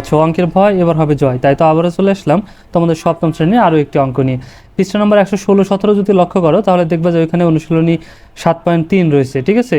আচ্ছা অঙ্কের ভয়, এবার হবে জয়। তাই তো আবারও চলে আসলাম তোমাদের সপ্তম শ্রেণির আরও একটি অঙ্ক নিয়ে। পৃষ্ঠা নম্বর একশো ষোলো, সতেরো যদি লক্ষ্য করো, তাহলে দেখবে যে ওইখানে অনুশীলনী সাত পয়েন্ট তিন রয়েছে, ঠিক আছে?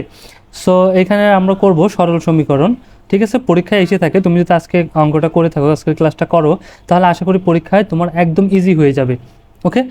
সো এখানে আমরা করব সরল সমীকরণ, ঠিক আছে? পরীক্ষায় এসে থাকে, তুমি যদি আজকে অঙ্কটা করে থাকো, আজকের ক্লাসটা করো, তাহলে আশা করি পরীক্ষায় তোমার একদম ইজি হয়ে যাবে ওকে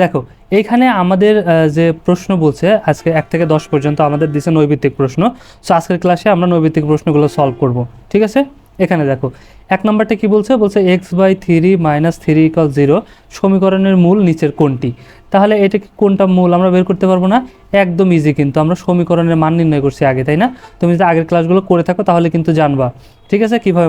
দেখো এইখানে আমাদের যে প্রশ্ন বলছে, আজকে এক থেকে দশ পর্যন্ত আমাদের দিছে নৈবিত্তিক প্রশ্ন। সো আজকের ক্লাসে আমরা নৈবিত্তিক প্রশ্নগুলো সলভ করব, ঠিক আছে? এখানে দেখো, এক নম্বরটা কি বলছে? বলছে x by three minus three equal zero সমীকরণের মূল নিচের কোনটি তাহলে এটা কি কোনটা মূল? আমরা বের করতে পারব না? একদম ইজি কিন্তু, আমরা সমীকরণের মান নির্ণয় করছি আগে, তাই না? তুমি যদি আগের ক্লাসগুলো করে থাকো তাহলে কিন্তু জানবা। ঠিক আছে? কীভাবে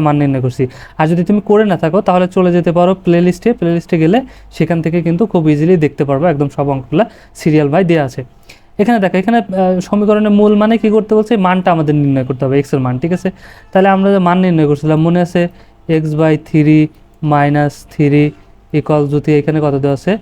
মান নির্ণয় করছি? আর যদি তুমি করে না থাকো তাহলে চলে যেতে পারো প্লে লিস্টে প্লে লিস্টে গেলে সেখান থেকে কিন্তু খুব ইজিলি দেখতে পারব একদম সব অঙ্কগুলো সিরিয়াল বাই দেওয়া আছে। এখানে দেখো, এখানে সমীকরণের মূল মানে কি করতে বলছে? মানটা আমাদের নির্ণয় করতে হবে এক্সের মান, ঠিক আছে? তাহলে আমরা যে মান নির্ণয় করছিলাম, মনে আছে x by three minus three equal যদি এখানে কত দেওয়া আছে?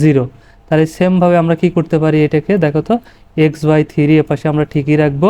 জিরো তাহলে সেমভাবে আমরা কি করতে পারি এটাকে? দেখো তো এক্স বাই থ্রি এ পাশে আমরা ঠিকই রাখব।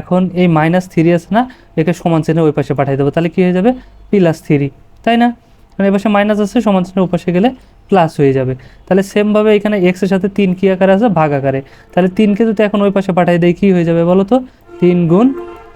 এখন এই মাইনাস থ্রি আছে না, একে সমান চিহ্নে ওই পাশে পাঠিয়ে দেবো, তাহলে কি হয়ে যাবে? প্লাস থ্রি তাই না? মানে এ পাশে মাইনাস আছে, সমান চিহ্নে ওই পাশে গেলে প্লাস হয়ে যাবে। তাহলে সেমভাবে এখানে এক্সের সাথে তিন কি আকারে আছে? ভাগ আকারে। তাহলে তিনকে যদি এখন ওই পাশে পাঠিয়ে দেয়, কী হয়ে যাবে বলো তো? তিন গুণ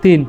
তিন।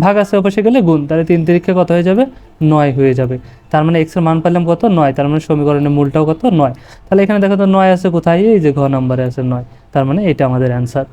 ভাগ আছে ওপাশে গেলে গুণ। তাহলে তিন তিরিখে কত হয়ে যাবে? নয় হয়ে যাবে। তার মানে এক্সের মান পেলাম কত? নয়। তার মানে সমীকরণের মূলটাও কত? নয়। তাহলে এখানে দেখো তো নয় আছে কোথায়? এই যে ঘ নম্বরে আছে নয়। তার মানে এটা আমাদের অ্যান্সার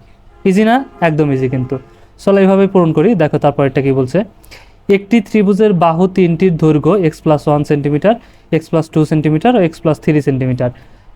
ইজি না? একদম ইজি কিন্তু। চলো এইভাবে পূরণ করি। দেখো তারপরেরটা কি বলছে? একটি ত্রিভুজের বাহু তিনটির দৈর্ঘ্য x plus one centimetre x plus two centimetre ও এক্স প্লাস থ্রি সেন্টিমিটার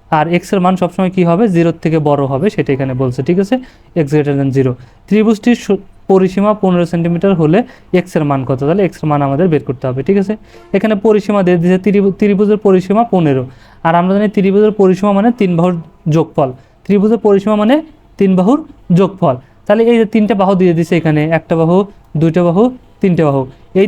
আর এক্সের মান সবসময় কি হবে? জিরোর থেকে বড় হবে, সেটা এখানে বলছে, ঠিক আছে? এক্স গ্রেটার দেন জিরো ত্রিভুজটির পরিসীমা পনেরো সেন্টিমিটার হলে এক্সের মান কত? তাহলে এক্সের মান আমাদের বের করতে হবে, ঠিক আছে? এখানে পরিসীমা দিয়ে দিয়েছে, ত্রিভু- ত্রিভুজের পরিসীমা পনেরো। আর আমরা জানি ত্রিভুজের পরিসীমা মানে তিন বাহুর যোগফল। ত্রিভুজের পরিসীমা মানে তিন বাহুর যোগফল। তাহলে এই যে তিনটা বাহু দিয়ে দিছে এখানে, একটা বাহু, দুইটা বাহু, তিনটে বাহু। এই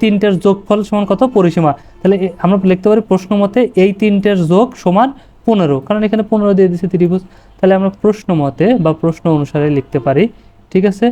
তিনটার যোগফল সমান কত? পরিসীমা। তাহলে আমরা লিখতে পারি প্রশ্ন মতে এই তিনটার যোগ সমান পনেরো। কারণ এখানে পনেরো দিয়ে দিছে ত্রিভুজ। তাহলে আমরা প্রশ্ন মতে বা প্রশ্ন অনুসারে লিখতে পারি। ঠিক আছে?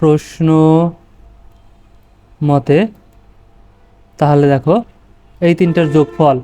প্রশ্ন মতে, তাহলে দেখো, এই তিনটার যোগফল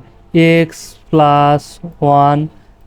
এক্স প্লাস ওয়ান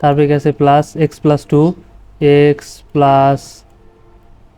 তারপরে গেছে plus x plus two x plus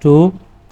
two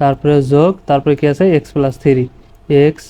তারপরে যোগ, তারপরে কি আছে? X plus three x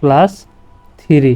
plus three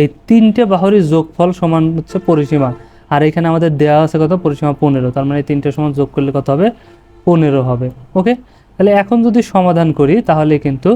এই তিনটে বাহুরই যোগফল সমান হচ্ছে পরিসীমা। আর এখানে আমাদের দেওয়া আছে কত? পরিসীমা পনেরো। তার মানে তিনটে সমান যোগ করলে কত হবে? পনেরো হবে। ওকে? তাহলে এখন যদি সমাধান করি, তাহলে কিন্তু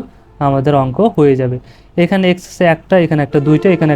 আমাদের অঙ্ক হয়ে যাবে। এখানে এক্স আছে একটা, এখানে একটা দুইটা, এখানে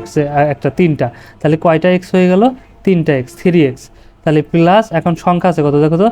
একটা তিনটা। তাহলে কয়টা এক্স হয়ে গেল? তিনটা এক্স থ্রি এক্স তাহলে প্লাস এখন সংখ্যা আছে কত? দেখো তো,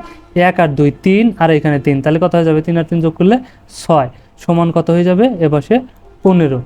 এক আর দুই তিন, আর এখানে তিন। তাহলে কত হয়ে যাবে? তিন আর তিন যোগ করলে ছয়। সমান কত হয়ে যাবে? এপাশে পনেরো।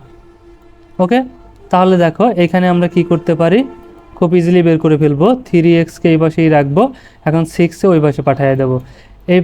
ওকে তাহলে দেখো, এখানে আমরা কি করতে পারি? খুব ইজিলি বের করে ফেলব। থ্রি এক্সকে এই পাশেই রাখব। এখন সিক্সে ওই পাশে পাঠিয়ে দেবো। এই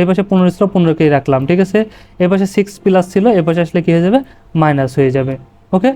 এই পাশে পনেরো ছিল, পনেরোকেই রাখলাম, ঠিক আছে? এই পাশে সিক্স প্লাস ছিল, এ পাশে আসলে কী হয়ে যাবে? মাইনাস হয়ে যাবে। ওকে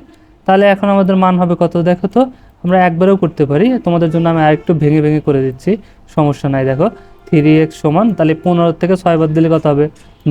তাহলে এখন আমাদের মান হবে কত? দেখো তো আমরা একবারেও করতে পারি। তোমাদের জন্য আমি আরেকটু ভেঙে ভেঙে করে দিচ্ছি। সমস্যা নাই, দেখো। থ্রি এক্স সমান, তাহলে পনেরো থেকে ছয় বাদ দিলে কত হবে?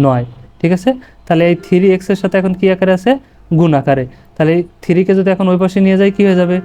নয়, ঠিক আছে? তাহলে এই থ্রি এক্সের সাথে এখন কী আকারে আছে? গুণ আকারে। তাহলে থ্রিকে যদি এখন ওই পাশে নিয়ে যাই, কী হয়ে যাবে?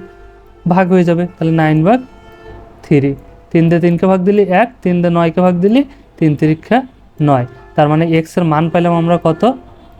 ভাগ হয়ে যাবে। তাহলে নাইন ভাগ থ্রি তিন দিয়ে তিনকে ভাগ দিলি এক, তিন দিয়ে নয়কে ভাগ দিলি তিন তিরিক্ষা নয়। তার মানে এক্সের মান পেলাম আমরা কত?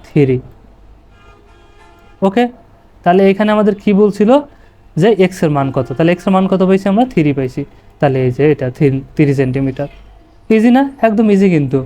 Three okay? তাহলে এখানে আমাদের কি বলছিল? যে এক্সের মান কত? তাহলে এক্সের মান কত পাইছি আমরা? থ্রি পাইছি। তাহলে এই যে এটা থ্রি সেন্টিমিটার ইজি না? একদম ইজি কিন্তু।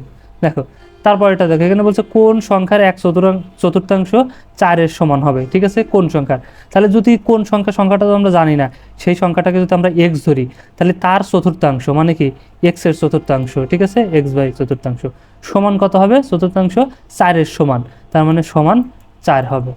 দেখো তারপর এটা দেখো, এখানে বলছে কোন সংখ্যার এক চতুর্থাংশ চতুর্থাংশ চারের সমান হবে। ঠিক আছে? কোন সংখ্যার? তাহলে যদি কোন সংখ্যা, সংখ্যাটা তো আমরা জানি না, সেই সংখ্যাটাকে যদি আমরা এক্স ধরি, তাহলে তার চতুর্থাংশ মানে কি? এক্সের চতুর্থাংশ। ঠিক আছে? এক্স বাই চতুর্থাংশ। সমান কত হবে? চতুর্থাংশ চারের সমান। তার মানে সমান চার হবে।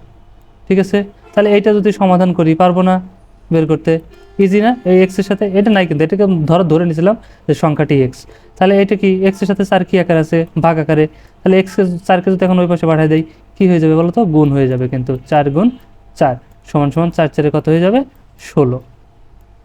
ঠিক আছে? তাহলে এইটা যদি সমাধান করি, পারব না। বের করতে ইজি না? এই এক্সের সাথে, এটা নাই কিন্তু, এটাকে ধরো ধরে নিয়েছিলাম যে সংখ্যাটি এক্স তাহলে এটা কি এক্সের সাথে চার কি আকার আছে? ভাগ আকারে। তাহলে এক্স চারকে যদি এখন ওই পাশে পাঠিয়ে দেয় কী হয়ে যাবে বলো তো গুণ হয়ে যাবে কিন্তু, চার গুণ চার। সমান সমান চার চারে কত হয়ে যাবে? ষোলো।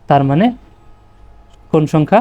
তার মানে কোন সংখ্যা?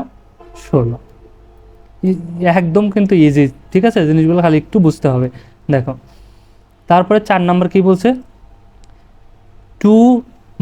ষোলো। একদম কিন্তু ইজি ঠিক আছে? জিনিসগুলো খালি একটু বুঝতে হবে। দেখো, তারপরে চার নাম্বার কি বলছে? টু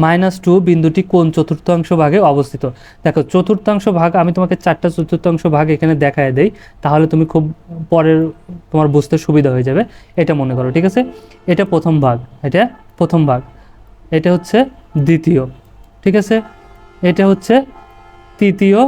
মাইনাস টু বিন্দুটি কোন চতুর্থাংশ ভাগে অবস্থিত? দেখো, চতুর্থাংশ ভাগ, আমি তোমাকে চারটা চতুর্থাংশ ভাগ এখানে দেখায় দেই, তাহলে তুমি খুব পরের তোমার বুঝতে সুবিধা হয়ে যাবে। এটা মনে করো, ঠিক আছে? এটা প্রথম ভাগ, এটা প্রথম ভাগ, এটা হচ্ছে দ্বিতীয়, ঠিক আছে? এটা হচ্ছে তৃতীয়,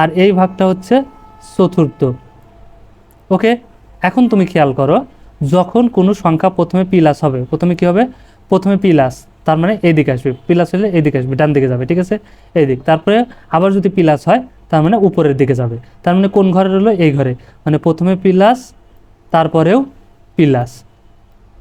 আর এই ভাগটা হচ্ছে চতুর্থ, ওকে? এখন তুমি খেয়াল করো, যখন কোনো সংখ্যা প্রথমে প্লাস হবে, প্রথমে কি হবে? প্রথমে প্লাস তার মানে এইদিকে আসবে প্লাস হলে এইদিকে আসবে ডান দিকে যাবে, ঠিক আছে? এই দিক। তারপরে আবার যদি প্লাস হয়, তার মানে উপরের দিকে যাবে। তার মানে কোন ঘরে হলো এই ঘরে। মানে প্রথমে প্লাস তারপরেও প্লাস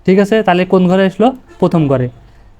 ঠিক আছে? তাহলে কোন ঘরে আসলো? প্রথম ঘরে।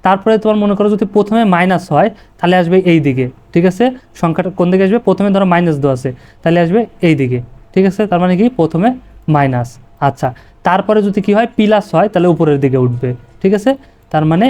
তারপরে তোমার মনে করো যদি প্রথমে মাইনাস হয়, তাহলে আসবে এই দিকে। ঠিক আছে? সংখ্যাটা কোন দিকে আসবে? প্রথমে ধরো মাইনাস দেওয়া আছে, তাহলে আসবে এই দিকে। ঠিক আছে? তার মানে কি? প্রথমে মাইনাস আচ্ছা। তারপরে যদি কি হয়? প্লাস হয়, তাহলে উপরের দিকে উঠবে। ঠিক আছে? তার মানে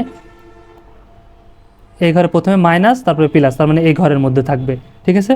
এই ঘরে প্রথমে মাইনাস তারপরে প্লাস তার মানে এই ঘরের মধ্যে থাকবে, ঠিক আছে?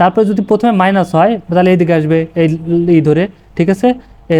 তারপরে যদি প্রথমে মাইনাস হয়, তাহলে এইদিকে আসবে, এই এই ধরে, ঠিক আছে? এই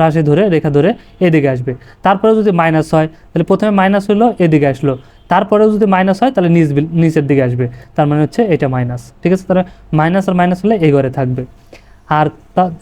রাশি ধরে, রেখা ধরে এদিকে আসবে। তারপরে যদি মাইনাস হয়, তাহলে প্রথমে মাইনাস হলো এদিকে আসলো। তারপরেও যদি মাইনাস হয়, তাহলে নিচ নিচের দিকে আসবে। তার মানে হচ্ছে এটা মাইনাস ঠিক আছে? তাহলে মাইনাস আর মাইনাস হলে এই ঘরে থাকবে। আর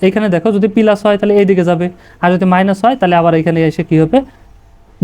এখানে দেখো যদি প্লাস হয়, তাহলে এইদিকে যাবে। আর যদি মাইনাস হয়, তাহলে আবার এখানে এসে কি হবে?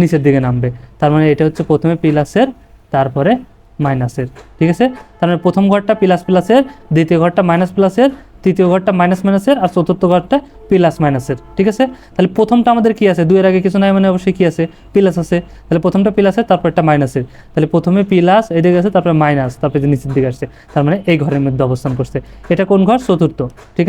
নিচের দিকে নামবে। তার মানে এটা হচ্ছে প্রথমে প্লাসের, তারপরে মাইনাসের। ঠিক আছে? তার মানে প্রথম ঘরটা প্লাস প্লাসের, দ্বিতীয় ঘরটা মাইনাস প্লাসের, তৃতীয় ঘরটা মাইনাস মাইনাসের, আর চতুর্থ ঘরটা প্লাস মাইনাসের। ঠিক আছে? তাহলে প্রথমটা আমাদের কি আছে? দুইয়ের আগে কিছু নাই মানে অবশ্যই কি আছে? প্লাস আছে। তাহলে প্রথমটা প্লাসের, তারপরটা মাইনাসের। তাহলে প্রথমে প্লাস, এদিকে আছে, তারপরে মাইনাস, তারপরে নিচের দিকে আসছে। তার মানে এই ঘরের মধ্যে অবস্থান করছে। এটা কোন ঘর? চতুর্থ। ঠিক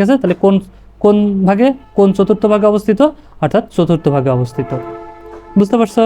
আছে? তাহলে কোন কোন ভাগে? কোন চতুর্থ ভাগে অবস্থিত? অর্থাৎ চতুর্থ ভাগে অবস্থিত। বুঝতে পারছ?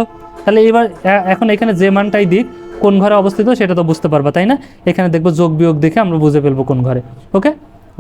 তাহলে এবার এখন এখানে যে মানটাই দিক, কোন ঘরে অবস্থিত সেটা তো বুঝতে পারবা, তাই না? এখানে দেখব যোগ বিয়োগ দেখে আমরা বুঝে ফেলব কোন ঘরে, ওকে?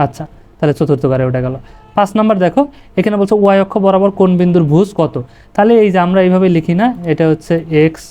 আচ্ছা তাহলে চতুর্থ ঘরে ওটা গেল। পাঁচ নাম্বার দেখো, এখানে বলছে ওয়াই অক্ষ বরাবর কোন বিন্দুর ভুজ কত? তাহলে এই যে আমরা এইভাবে লিখি না, এটা হচ্ছে x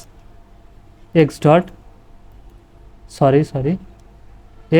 x dot sorry sorry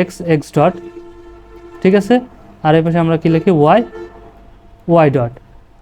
x x dot ঠিক আছে? আর এই পাশে আমরা কি লিখি? ওয়াই ওয়াই ডট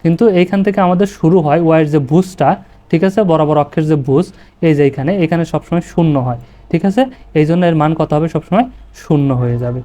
কিন্তু এইখান থেকে আমাদের শুরু হয় ওয়াইয়ের যে ভুজটা ঠিক আছে? বরাবর অক্ষের যে ভুজ এই যে এইখানে এখানে সবসময় শূন্য হয়, ঠিক আছে? এই জন্য এর মান কত হবে? সবসময় শূন্য হয়ে যাবে।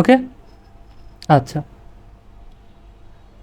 ওকে আচ্ছা।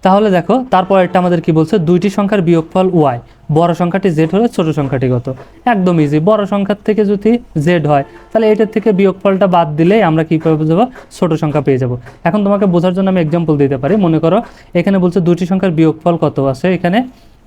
তাহলে দেখো তারপর একটা আমাদের কি বলছে? দুইটি সংখ্যার বিয়োগফল ওয়াই বড় সংখ্যাটি জেড হলে ছোট সংখ্যাটি কত? একদম ইজি বড় সংখ্যার থেকে যদি জেড হয়, তাহলে এটার থেকে বিয়োগফলটা বাদ দিলেই আমরা কি পাবো যাব? ছোট সংখ্যা পেয়ে যাব। এখন তোমাকে বোঝার জন্য আমি এক্সাম্পল দিতে পারি। মনে করো, এখানে বলছে দুইটি সংখ্যার বিয়োগফল কত আছে? এখানে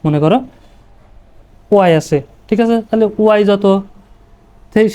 মনে করো ওয়াই আছে। ঠিক আছে? তাহলে ওয়াই যত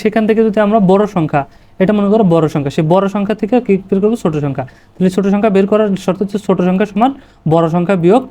সেখান থেকে যদি আমরা বড় সংখ্যা এটা মনে করো বড় সংখ্যা। সেই বড় সংখ্যা থেকে কি বের করব? ছোট সংখ্যা। তাহলে ছোট সংখ্যা বের করার শর্ত হচ্ছে ছোট সংখ্যা সমান বড় সংখ্যা বিয়োগ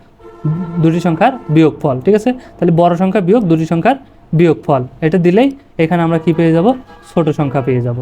দুটি সংখ্যার বিয়োগ ফল, ঠিক আছে? তাহলে বড় সংখ্যা বিয়োগ দুটি সংখ্যার বিয়োগ ফল। এটা দিলেই এখানে আমরা কি পেয়ে যাব? ছোট সংখ্যা পেয়ে যাব।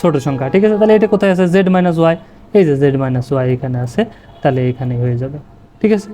ছোট সংখ্যা, ঠিক আছে? তাহলে এটা কোথায় আছে? জেড মাইনাস ওয়াই এই যে জেড মাইনাস ওয়াই এখানে আছে, তাহলে এখানে হয়ে যাবে। ঠিক আছে?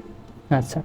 আচ্ছা।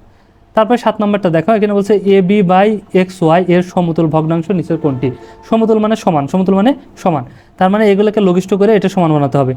তারপরে সাত নম্বরটা দেখো, এখানে বলছে A B by x y এর সমতুল ভগ্নাংশ নিচের কোনটি সমতুল মানে সমান, সমতুল মানে সমান। তার মানে এগুলোকে লঘিষ্ঠ করে এটা সমান বানাতে হবে।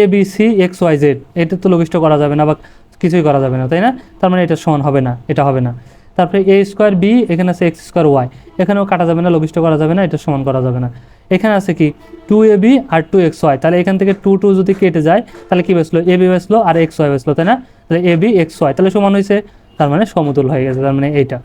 A B C x y z, এটা তো লঘিষ্ঠ করা যাবে না বা কিছুই করা যাবে না, তাই না? তার মানে এটা সমান হবে না, এটা হবে না। তারপরে এ স্কোয়ার বি, এখানে আছে এক্স স্কোয়ার ওয়াই। এখানেও কাটা যাবে না, লঘিষ্ঠ করা যাবে না, এটা সমান করা যাবে না। এখানে আছে কি? টু এ বি আর টু এক্স ওয়াই। তাহলে এখান থেকে টু টু যদি কেটে যায়, তাহলে কি বেসলো? এ বি বেসলো আর এক্স ওয়াই বেসলো, তাই না? তাহলে এ বি এক্স ওয়াই। তাহলে সমান হয়েছে? তার মানে সমতুল হয়ে গেছে, তার মানে এইটা।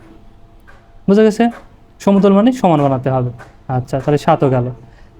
বুঝা গেছে? সমতুল মানে সমান বানাতে হবে। আচ্ছা তাহলে সাতও গেল।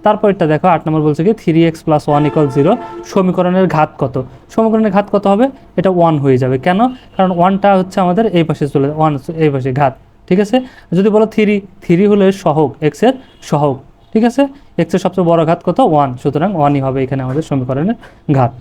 তারপরটা দেখো, আট নম্বর বলছে কি three x plus one equal zero সমীকরণের ঘাত কত? সমীকরণের ঘাত কত হবে? এটা ওয়ান হয়ে যাবে। কেন? কারণ ওয়ানটা হচ্ছে আমাদের এই পাশে চলে ওয়ান এই পাশে ঘাত। ঠিক আছে? যদি বলো থ্রি থ্রি হলো সহগ এক্সের সহগ। ঠিক আছে? এক্সের সবচেয়ে বড় ঘাত কত? ওয়ান সুতরাং ওয়ানই হবে এখানে আমাদের সমীকরণের ঘাত।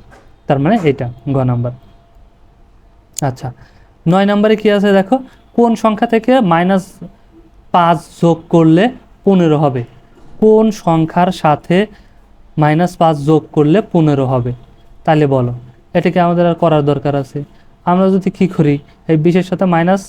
তার মানে এইটা, গ নাম্বার। আচ্ছা নয় নম্বরে কি আছে দেখো? কোন সংখ্যা থেকে মাইনাস পাঁচ যোগ করলে পনেরো হবে? কোন সংখ্যার সাথে মাইনাস পাঁচ যোগ করলে পনেরো হবে? তাহলে বলো, এটাকে আমাদের আর করার দরকার আছে। আমরা যদি কী করি, এই বিশের সাথে মাইনাস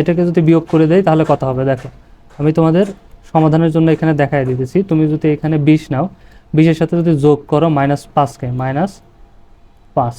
এটাকে যদি বিয়োগ করে দেই, তাহলে কথা হবে? দেখো, আমি তোমাদের সমাধানের জন্য এখানে দেখাই দিতেছি। তুমি যদি এখানে বিশ নাও, বিশের সাথে যদি যোগ করো মাইনাস পাঁচকে মাইনাস পাঁচ।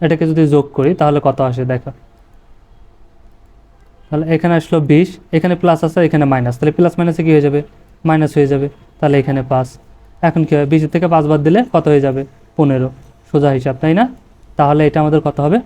এটাকে যদি যোগ করি, তাহলে কত আসে? দেখো তাহলে এখানে আসলো বিশ, এখানে প্লাস আছে, এখানে মাইনাস তাহলে প্লাস মাইনাসে কী হয়ে যাবে? মাইনাস হয়ে যাবে। তাহলে এখানে পাঁচ। এখন কী হবে বিশের থেকে পাঁচ বাদ দিলে কত হয়ে যাবে? পনেরো। সোজা হিসাব, তাই না? তাহলে এটা আমাদের কত হবে?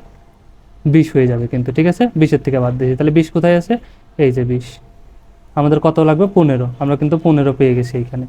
বিশ হয়ে যাবে কিন্তু, ঠিক আছে? বিশের থেকে বাদ দিয়েছি। তাহলে বিশ কোথায় আছে? এই যে বিশ। আমাদের কত লাগবে? পনেরো। আমরা কিন্তু পনেরো পেয়ে গেছি এইখানে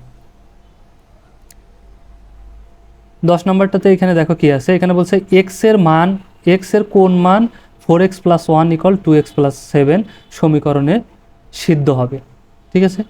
দশ নম্বরটাতে এখানে দেখো কি আছে? এখানে বলছে এক্সের মান এক্সের কোন মান four x plus one equal two x plus seven সমীকরণে সিদ্ধ হবে। ঠিক আছে?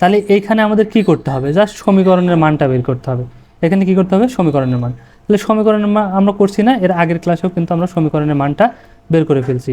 তাহলে এইখানে আমাদের কি করতে হবে? জাস্ট সমীকরণের মানটা বের করতে হবে। এখানে কি করতে হবে? সমীকরণের মান। তাহলে সমীকরণের মান আমরা করছি না, এর আগের ক্লাসেও কিন্তু আমরা সমীকরণের মানটা বের করে ফেলছি।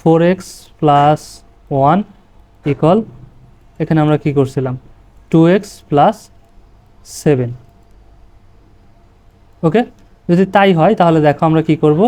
Four x plus one equal এখানে আমরা কি করছিলাম? Two x plus seven. Okay? যদি তাই হয়, তাহলে দেখো আমরা কি করব?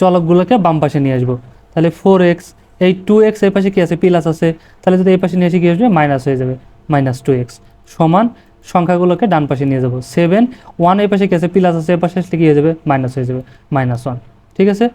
চলকগুলোকে বাম পাশে নিয়ে আসব। তাহলে ফোর এক্স এই টু এক্স এই পাশে কী আছে? প্লাস আছে। তাহলে যদি এই পাশে নিয়ে আসি কী আসবে? মাইনাস হয়ে যাবে। মাইনাস টু এক্স সমান সংখ্যাগুলোকে ডান পাশে নিয়ে যাব। সেভেন ওয়ান এই পাশে কী আছে? প্লাস আছে। এই পাশে আসলে কী হয়ে যাবে? মাইনাস হয়ে যাবে। মাইনাস ওয়ান ঠিক আছে?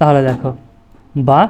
তাহলে দেখো, বা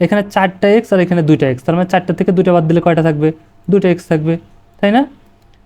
এখানে চারটা এক্স আর এখানে দুইটা এক্স তার মানে চারটা থেকে দুইটা বাদ দিলে কয়টা থাকবে? দুটো এক্স থাকবে। তাই না?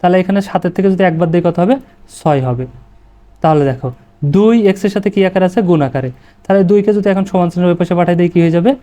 তাহলে এখানে সাতের থেকে যদি একবার দিয়ে কত হবে? ছয় হবে। তাহলে দেখো দুই এক্সের সাথে কি আকার আছে? গুণ আকারে। তাহলে দুইকে যদি এখন সমান চিহ্নের ওই পাশে পাঠাই দিই, কী হয়ে যাবে?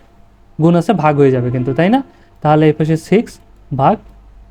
গুণ আছে, ভাগ হয়ে যাবে কিন্তু, তাই না? তাহলে এই পাশে সিক্স ভাগ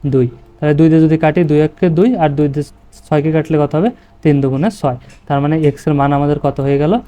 দুই। তাহলে দুই দিয়ে যদি কাটি, দুই এককে দুই আর দুই দিয়ে ছয়কে কাটলে কত হবে? তিন দুগুণে ছয়। তার মানে এক্সের মান আমাদের কত হয়ে গেল?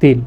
তিন।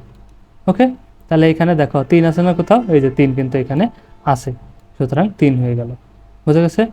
ওকে? তাহলে এখানে দেখো, তিন আছে না কোথাও? এই যে তিন কিন্তু এখানে আছে। সুতরাং তিন হয়ে গেল। বুঝে গেছে?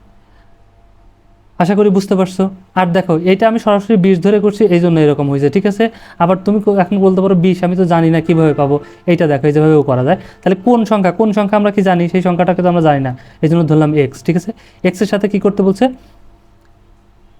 আশা করি বুঝতে পারছ। আর দেখো, এটা আমি সরাসরি বিষ ধরে করছি এই জন্য এরকম হয়েছে, ঠিক আছে? আবার তুমি এখন বলতে পারো বিষ আমি তো জানি না কীভাবে পাবো। এইটা দেখো, এই যেভাবেও করা যায়। তাহলে কোন সংখ্যা কোন সংখ্যা আমরা কি জানি? সেই সংখ্যাটাকে তো আমরা জানি না। এই জন্য ধরলাম এক্স ঠিক আছে? এক্সের সাথে কি করতে বলছে?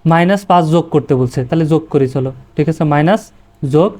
মাইনাস পাঁচ যোগ করতে বলছে। তাহলে যোগ করি, চলো। ঠিক আছে? মাইনাস যোগ,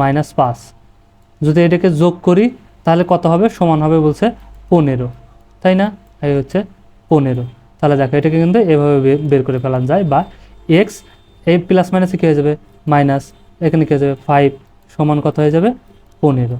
মাইনাস পাঁচ। যদি এটাকে যোগ করি, তাহলে কত হবে? সমান হবে বলছে পনেরো। তাই না? এই হচ্ছে পনেরো। তাহলে দেখো, এটাকে কিন্তু এভাবে বের করে ফেলা যায় বা এক্স এই প্লাস মাইনাসে কী হয়ে যাবে? মাইনাস এখানে কী হয়ে যাবে? ফাইভ সমান কত হয়ে যাবে? পনেরো।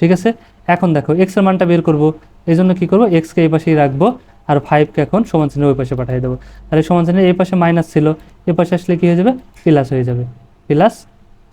ঠিক আছে? এখন দেখো এক্সের মানটা বের করব। এই জন্য কী করব? এক্সকে এই পাশেই রাখব আর ফাইভকে এখন সমান চিহ্নের ওই পাশে পাঠিয়ে দেবো। তাহলে সমান চিহ্নের এই পাশে মাইনাস ছিল। এই পাশে আসলে কী হয়ে যাবে? প্লাস হয়ে যাবে। প্লাস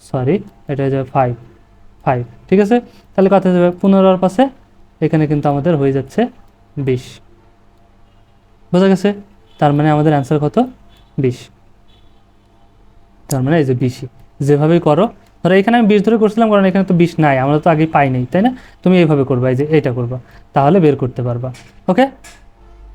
সরি এটা হয়ে যাবে ফাইভ ফাইভ ঠিক আছে? তাহলে কথা হয়ে যাবে? পনেরোর পাশে এখানে কিন্তু আমাদের হয়ে যাচ্ছে বিশ। বোঝা গেছে? তার মানে আমাদের অ্যান্সার কত? বিশ। তার মানে এই যে বিশই যেভাবেই করো, ধরো এখানে আমি বিশ ধরে করছিলাম, কারণ এখানে তো বিশ নাই, আমরা তো আগে পাই নাই, তাই না? তুমি এইভাবে করবা, এই যে এইটা করবা, তাহলে বের করতে পারবা, ওকে?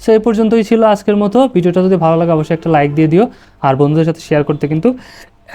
সো এই পর্যন্তই ছিল আজকের মতো। ভিডিওটা যদি ভালো লাগে, অবশ্যই একটা লাইক দিয়ে দিও, আর বন্ধুদের সাথে শেয়ার করতে কিন্তু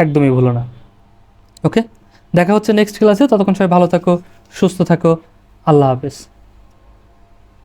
একদমই ভুলো না, ওকে? দেখা হচ্ছে নেক্সট ক্লাসে ততক্ষণ সবাই ভালো থাকো, সুস্থ থাকো, আল্লাহ হাফেজ।